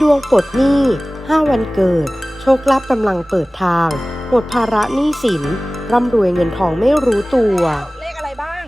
ดวงปลดหนี้ 5 วันเกิด โชคลาภกำลังเปิดทาง หมดภาระหนี้สิน ร่ำรวยเงินทองไม่รู้ตัว เลขอะไรบ้าง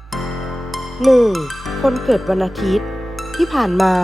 1. คนเกิดวันอาทิตย์ ที่ผ่านมา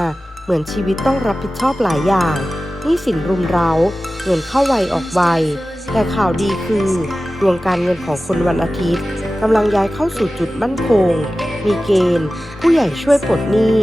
เหมือนชีวิตต้องรับผิดชอบหลายอย่างหนี้สินรุมเร้า เงินเข้าไวออกไว แต่ข่าวดีคือ ดวงการเงินของคนวันอาทิตย์กำลังย้ายเข้าสู่จุดมั่นคง มีเกณฑ์ ผู้ใหญ่ช่วยปลดหนี้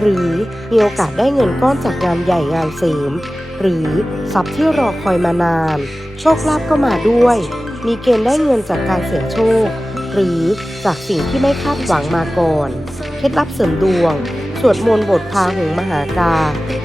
หรือมีโอกาสได้เงินก้อนจากงานใหญ่งานเสริม หรือทรัพย์ที่รอคอยมานาน โชคลาภก็มาด้วย มีเกณฑ์ได้เงินจากการเสี่ยงโชค หรือจากสิ่งที่ไม่คาดหวังมาก่อน เคล็ดลับเสริมดวง สวดมนต์บทพาหงมหากา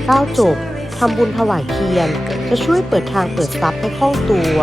ก้าจบทำบุญถวายเทียน จะช่วยเปิดทางเปิดทรัพย์ให้คล่องตัว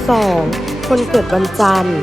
2. คนเกิดวันจันทร์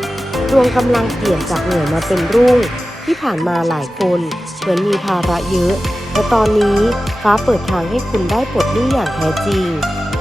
ดวงกำลังเปลี่ยนจากเหนื่อยมาเป็นรุ่ง ที่ผ่านมาหลายคนเหมือนมีภาระเยอะ แต่ตอนนี้ฟ้าเปิดทางให้คุณได้ปลดหนี้อย่างแท้จริง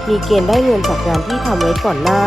มีเกณฑ์ได้เงินจากงานที่ทำไว้ก่อนหน้า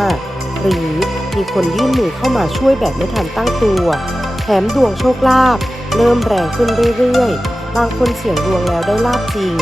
หรือมีคนยื่นมือเข้ามาช่วยแบบไม่ทันตั้งตัว แถมดวงโชคลาภเริ่มแรงขึ้นเรื่อยๆ บางคนเสี่ยงดวงแล้วได้ลาบจริง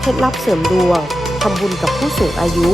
เคล็ดลับเสริมดวงทำบุญกับผู้สูงอายุ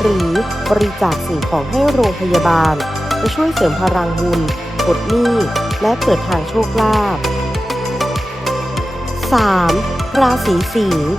หรือบริจาคสิ่งของให้โรงพยาบาล จะช่วยเสริมพลังบุญปลดหนี้และเปิดทางโชคลาภ 3. ราศีสิงห์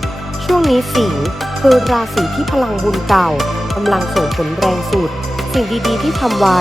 ช่วงนี้สิงห์คือราศีที่พลังบุญเก่ากำลังส่งผลแรงสุด สิ่งดีๆ ที่ทำไว้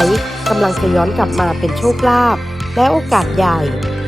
กำลังจะย้อนกลับมาเป็นโชคลาภและโอกาสใหญ่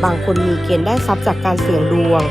บางคนมีเกณฑ์ได้ทรัพย์จากการเสี่ยงดวง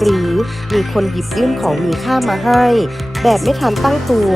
หรือมีคนหยิบยื่นของมีค่ามาให้ แบบไม่ทันตั้งตัว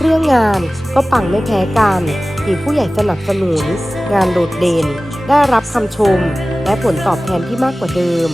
เรื่องงานก็ปังไม่แพ้กันมีผู้ใหญ่สนับสนุน งานโดดเด่น ได้รับคำชม และผลตอบแทนที่มากกว่าเดิม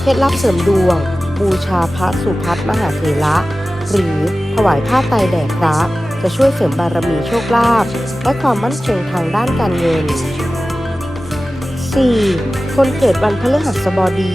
เคล็ดลับเสริมดวง บูชาพระสุพัฒมหาเถระ หรือถวายผ้าไตรแด่พระ จะช่วยเสริมบารมีโชคลาภและความมั่นคงทางด้านการเงิน 4. คนเกิดวันพฤหัสบดี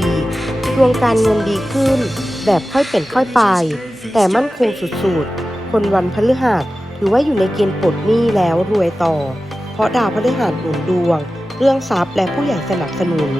ดวงการเงินดีขึ้น แบบค่อยเป็นค่อยไป แต่มั่นคงสุดๆ คนวันพฤหัสถือว่าอยู่ในเกณฑ์ปลดหนี้แล้วรวยต่อ เพราะดาวพฤหัสหนุนดวง เรื่องทรัพย์และผู้ใหญ่สนับสนุน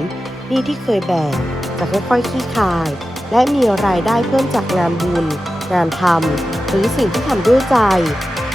หนี้ที่เคยแบกจะค่อยๆคลี่คลาย และมีรายได้เพิ่มจากงานบุญ งานทำหรือสิ่งที่ทำด้วยใจ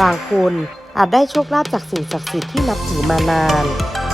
บางคนอาจได้โชคลาภจากสิ่งศักดิ์สิทธิ์ที่นับถือมานาน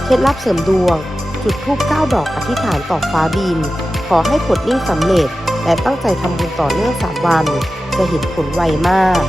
เคล็ดลับเสริมดวง จุดธูป9ดอกอธิษฐานต่อฟ้าดิน ขอให้ผลนี้สำเร็จ และตั้งใจทำบุญต่อเนื่อง3วัน จะเห็นผลไวมาก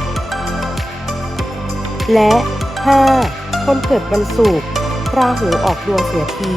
และ 5. คนเกิดวันศุกร์ราหูออกดวงเสียที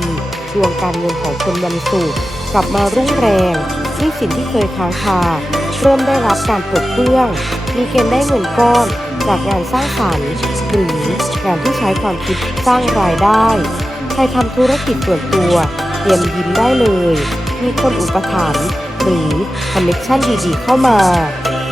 ดวงการเงินของคนวันศุกร์กลับมารุ่งแรงหนี้สินที่เคยค้างคาเริ่มได้รับการปลดเปลื้อง มีเกณฑ์ได้เงินก้อน จากงานสร้างสรรค์หรืองานที่ใช้ความคิดสร้างรายได้ ใครทำธุรกิจส่วนตัว เตรียมยิ้มได้เลย มีคนอุปถัมภ์หรือคอนเนคชั่นดีๆเข้ามา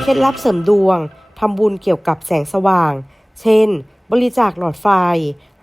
เคล็ดลับเสริมดวงทำบุญเกี่ยวกับแสงสว่าง เช่น บริจาคหลอดไฟ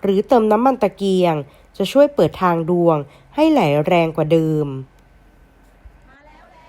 หรือเติมน้ำมันตะเกียง จะช่วยเปิดทางดวงให้ไหลแรงกว่าเดิม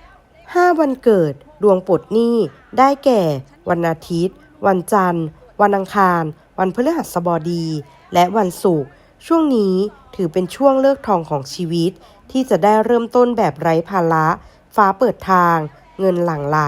5 วันเกิดดวงปลดหนี้ได้แก่ วันอาทิตย์ วันจันทร์ วันอังคาร วันพฤหัสบดี และวันศุกร์ช่วงนี้ถือเป็นช่วงเลิกทองของชีวิต ที่จะได้เริ่มต้นแบบไร้ภาระฟ้าเปิดทาง เงินหลั่งไหล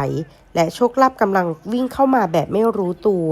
และโชคลาภกำลังวิ่งเข้ามาแบบไม่รู้ตัว